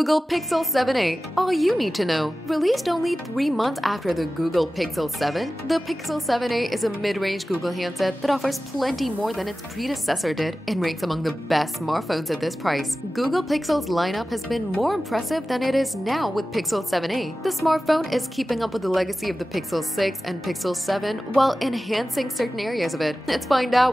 Google Pixel 7a, all you need to know. Released only three months after the Google Pixel 7, the Pixel 7a is a mid-range Google handset that offers plenty more than its predecessor did and ranks among the best smartphones at this price. Google Pixel's lineup has been more impressive than it is now with Pixel 7a. The smartphone is keeping up with the legacy of the Pixel 6 and Pixel 7 while enhancing certain areas of it. Let's find out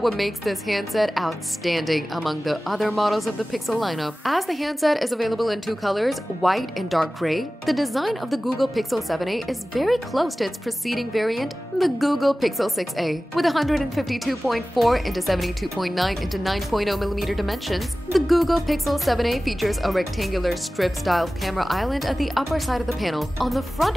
what makes this handset outstanding among the other models of the Pixel lineup. As the handset is available in two colors, colors, white and dark gray, the design of the Google Pixel 7a is very close to its preceding variant, the Google Pixel 6a. With 152.4 into 72.9 into 9.0mm dimensions, the Google Pixel 7a features a rectangular strip-style camera island at the upper side of the panel. On the front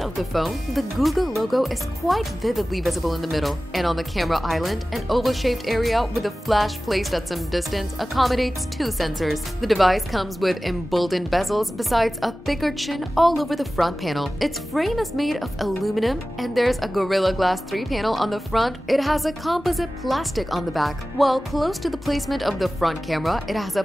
of the phone, the Google logo is quite vividly visible in the middle, and on the camera island, an oval-shaped area with a flash placed at some distance accommodates two sensors. The device comes with emboldened bezels besides a thicker chin all over the front panel. Its frame is made of aluminum and there's a Gorilla Glass 3 panel on the front. It has a composite plastic on the back. While close to the placement of the front camera, it has a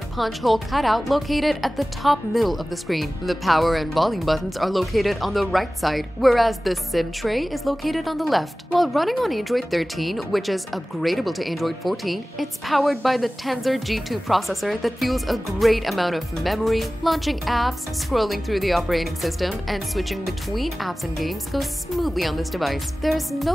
punch hole cutout located at the top middle of the screen. The power and volume buttons are located on the right side, whereas the SIM tray is located on the left. While running on Android 13, which is upgradable to Android 14, it's powered by the Tensor G2 processor that fuels a great amount of memory, launching apps, scrolling through the operating system, and switching between apps and games goes smoothly on this device. There's no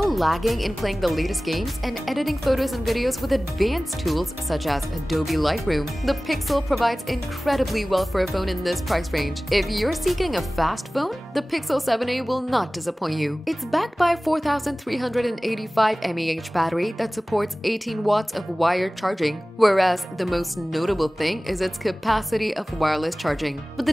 lagging in playing the latest games and editing photos and videos with advanced tools such as Adobe Lightroom. The Pixel provides incredibly well for a phone in this price range. If you're seeking a fast phone, the Pixel 7a will not disappoint you. It's backed by a 4385 mAh battery that supports 18 watts of wired charging, whereas the most notable thing is its capacity of wireless charging. But the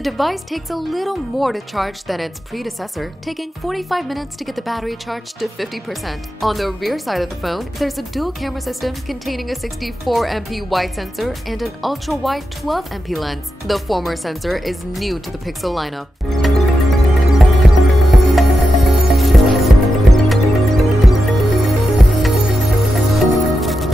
device device takes a little more to charge than its predecessor, taking 45 minutes to get the battery charged to 50%. On the rear side of the phone, there's a dual camera system containing a 64MP wide sensor and an ultra-wide 12MP lens. The former sensor is new to the Pixel lineup.